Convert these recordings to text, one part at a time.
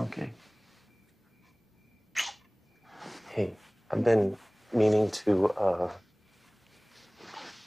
Okay. Hey, I've been meaning to, uh.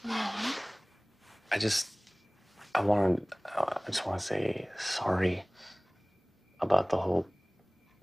I just. I wanted. I just want to say sorry about the whole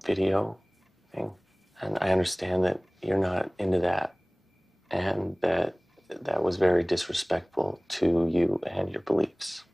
video thing. And I understand that you're not into that. And that that was very disrespectful to you and your beliefs.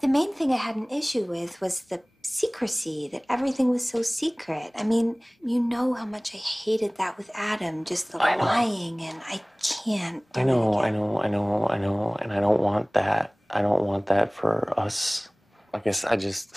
The main thing I had an issue with was the secrecy, that everything was so secret. I mean, you know how much I hated that with Adam, just the lying, and I can't. I know, I know, I know, I know, and I don't want that. I don't want that for us. I guess I just.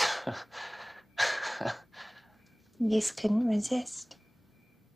You just couldn't resist.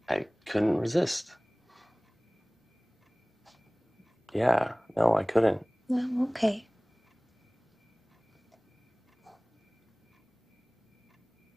I couldn't resist. Yeah, no, I couldn't. Well, okay.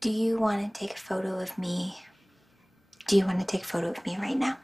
Do you want to take a photo of me? Do you want to take a photo of me right now?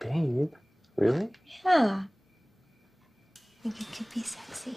Babe, really? Yeah. I think it could be sexy.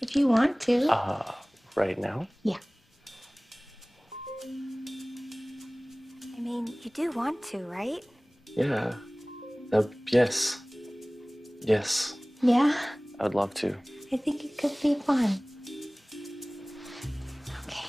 If you want to. Uh, right now? Yeah. I mean, you do want to, right? Yeah. Uh, yes. Yes, Yeah. I would love to. I think it could be fun. Okay.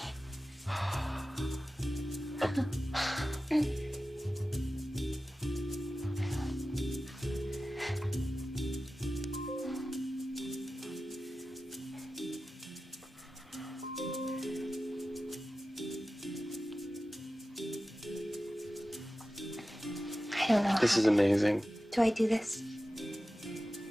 I don't know. This is amazing. Do I do this?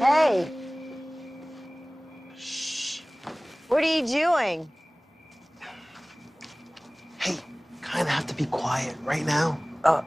Hey. Shh. What are you doing? Hey, kind of have to be quiet right now. Oh,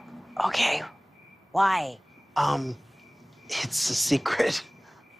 okay. Why? Um, it's a secret.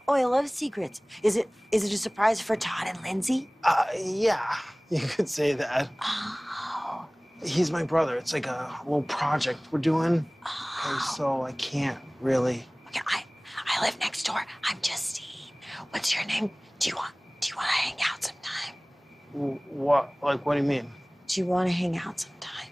Oh, I love secrets. Is it is it a surprise for Todd and Lindsay? Uh, yeah, you could say that. Oh. He's my brother. It's like a little project we're doing. Okay, Oh. so I can't really. Okay, I I live next door. I'm Justine. What's your name? Do you want do you want to hang out sometime? What? Like, what do you mean? Do you want to hang out sometime?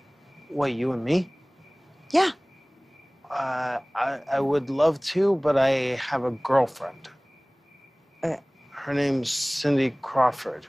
What, you and me? Yeah. Uh, I, I would love to, but I have a girlfriend. Uh. Her name's Cindy Crawford.